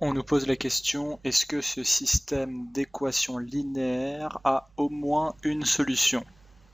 on nous pose la question, est-ce que ce système d'équations linéaires a au moins une solution?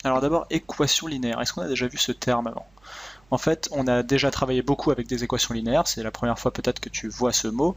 Alors d'abord, équation linéaire, est-ce qu'on a déjà vu ce terme avant? En fait, on a déjà travaillé beaucoup avec des équations linéaires, c'est la première fois peut-être que tu vois ce mot,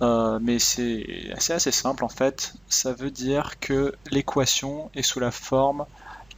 euh, mais c'est assez, assez simple en fait. Ça veut dire que l'équation est sous la forme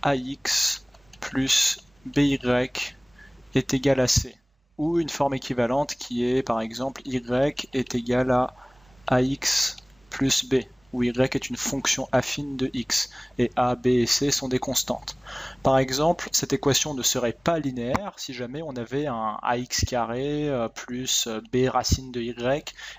ax plus by est égal à c ou une forme équivalente qui est par exemple y est égal à ax plus b, où y est une fonction affine de x, et a, b et c sont des constantes. Par exemple, cette équation ne serait pas linéaire si jamais on avait un ax carré euh, plus b racine de y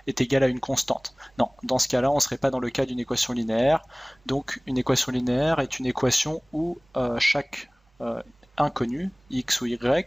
est égal à une constante. Non, dans ce cas-là, on ne serait pas dans le cas d'une équation linéaire. Donc une équation linéaire est une équation où euh, chaque euh, inconnu, x ou y, euh,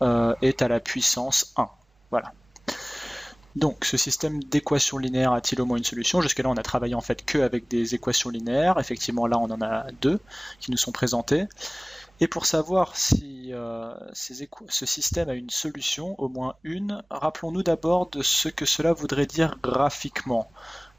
est à la puissance 1. Voilà. Donc, ce système d'équations linéaires a-t-il au moins une solution? Jusque-là, on a travaillé en fait que avec des équations linéaires. Effectivement, là, on en a deux qui nous sont présentées. Et pour savoir si euh, ce système a une solution, au moins une, rappelons-nous d'abord de ce que cela voudrait dire graphiquement.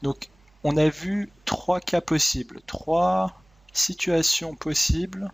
Donc, on a vu trois cas possibles, trois situations possibles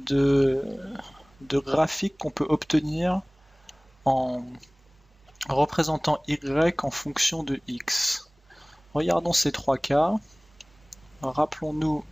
de, de graphique qu'on peut obtenir en représentant y en fonction de x. Regardons ces trois cas. Rappelons-nous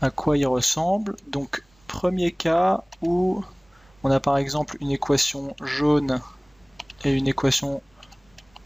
à quoi ils ressemblent. Donc, premier cas où on a par exemple une équation jaune et une équation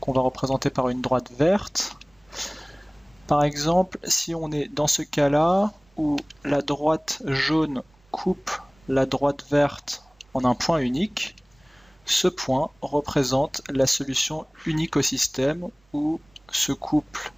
qu'on va représenter par une droite verte. Par exemple, si on est dans ce cas-là, où la droite jaune coupe la droite verte en un point unique, ce point représente la solution unique au système où ce couple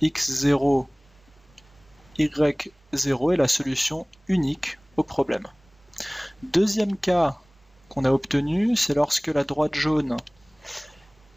x0, y0 est la solution unique au problème. Deuxième cas qu'on a obtenu, c'est lorsque la droite jaune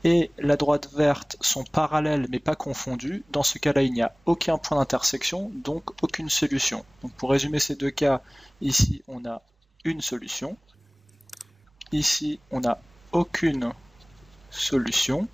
et la droite verte sont parallèles mais pas confondues. Dans ce cas-là, il n'y a aucun point d'intersection, donc aucune solution. Pour résumer ces deux cas, ici on a une solution. Ici, on n'a aucune solution.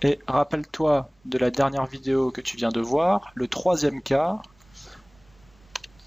Et rappelle-toi de la dernière vidéo que tu viens de voir, le troisième cas,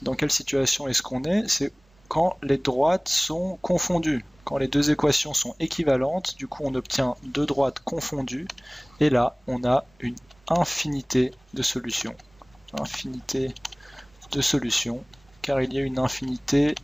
dans quelle situation est-ce qu'on est? C'est quand les droites sont confondues. Quand les deux équations sont équivalentes, du coup on obtient deux droites confondues, et là on a une infinité de solutions. Infinité de solutions, car il y a une infinité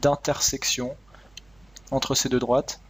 d'intersection entre ces deux droites.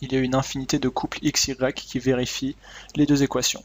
Il y a une infinité de couples XY qui vérifient les deux équations.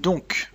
Donc,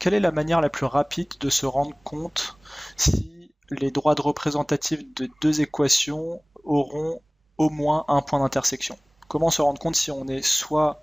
quelle est la manière la plus rapide de se rendre compte si les droites représentatives de deux équations auront au moins un point d'intersection Comment se rendre compte si on est soit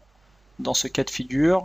dans ce cas de figure,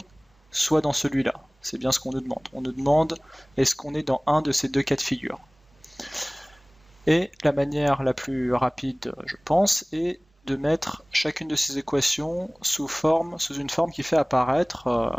soit dans celui-là? C'est bien ce qu'on nous demande. On nous demande est-ce qu'on est dans un de ces deux cas de figure? Et la manière la plus rapide, je pense, est de mettre chacune de ces équations sous, une forme qui fait apparaître euh,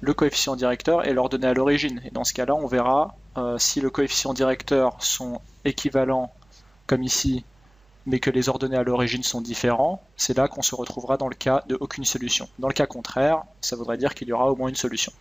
le coefficient directeur et l'ordonnée à l'origine. Et dans ce cas-là, on verra euh, si le coefficient directeur sont équivalents, comme ici, mais que les ordonnées à l'origine sont différents, c'est là qu'on se retrouvera dans le cas de aucune solution. Dans le cas contraire, ça voudrait dire qu'il y aura au moins une solution.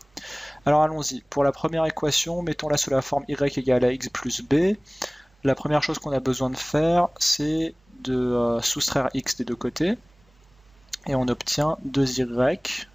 Alors allons-y. Pour la première équation, mettons-la sous la forme y égale à x plus b la première chose qu'on a besoin de faire, c'est de euh, soustraire x des deux côtés. Et on obtient 2y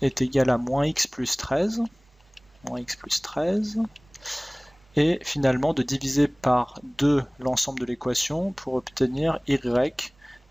est égal à moins x plus 13. Moins x plus 13. Et finalement de diviser par 2 l'ensemble de l'équation pour obtenir y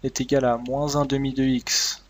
est égal à moins 1 demi de x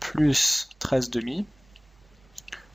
plus 13 demi.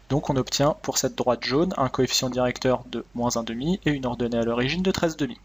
Donc on obtient pour cette droite jaune un coefficient directeur de moins 1,5 et une ordonnée à l'origine de 13,5.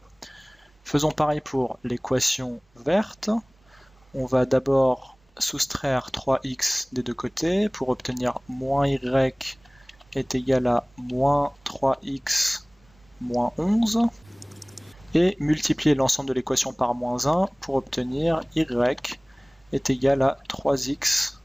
Faisons pareil pour l'équation verte. On va d'abord soustraire 3x des deux côtés pour obtenir moins y est égal à moins 3x moins 11 et multiplier l'ensemble de l'équation par moins 1 pour obtenir y est égal à 3x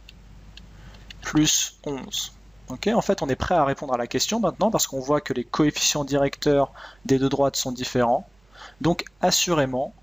plus 11 en fait, on est prêt à répondre à la question maintenant parce qu'on voit que les coefficients directeurs des deux droites sont différents. Donc, assurément,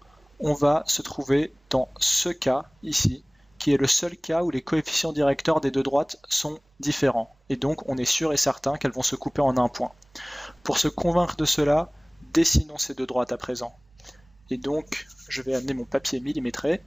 on va se trouver dans ce cas ici, qui est le seul cas où les coefficients directeurs des deux droites sont différents. Et donc on est sûr et certain qu'elles vont se couper en un point. Pour se convaincre de cela, dessinons ces deux droites à présent. Et donc je vais amener mon papier millimétré.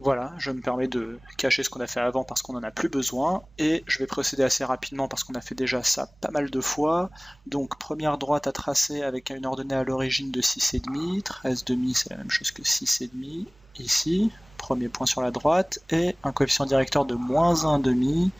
Voilà, je me permets de cacher ce qu'on a fait avant parce qu'on n'en a plus besoin. Et je vais procéder assez rapidement parce qu'on a fait déjà ça pas mal de fois. Donc première droite à tracer avec une ordonnée à l'origine de 6,5. 13,5 c'est la même chose que 6,5 ici premier point sur la droite, et un coefficient directeur de moins 1,5.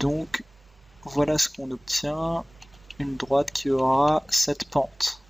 Donc voilà ce qu'on obtient, une droite qui aura cette pente.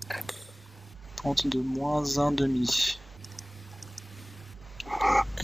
Pente de moins 1,5.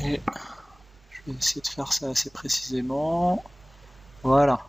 Et je vais essayer de faire ça assez précisément. Voilà.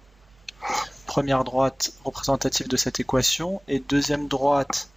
Première droite représentative de cette équation, et deuxième droite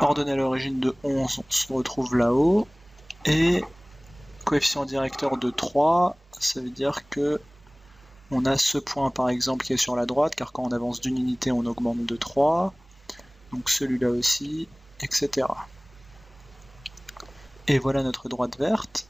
ordonnée à l'origine de 11, on se retrouve là-haut. Et coefficient directeur de 3, ça veut dire que on a ce point par exemple qui est sur la droite, car quand on avance d'une unité on augmente de 3, donc celui-là aussi, etc. Et voilà notre droite verte.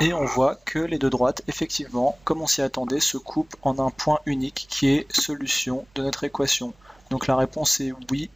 Et on voit que les deux droites, effectivement, comme on s'y attendait, se coupent en un point unique qui est solution de notre équation. Donc la réponse est oui,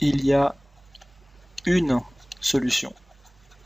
il y a une solution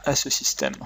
à ce système.